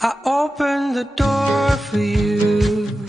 I opened the door for you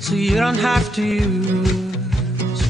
so you don't have to use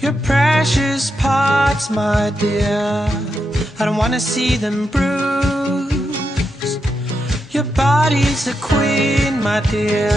your precious parts, my dear. I don't want to see them bruised. Your body's a queen, my dear,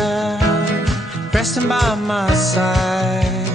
resting by my side.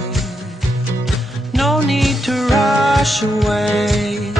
No need to rush away.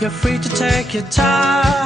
You're free to take your time.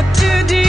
Or to degrade,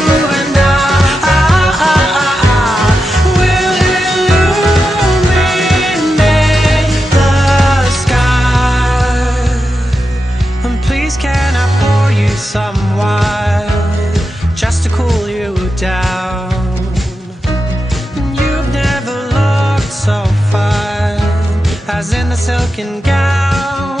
silken gown.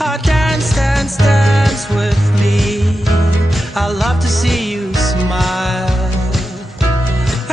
Oh, dance, dance, dance with me. I love to see you smile.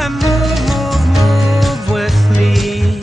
And move, move, move with me.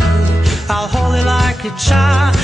I'll hold it like a child.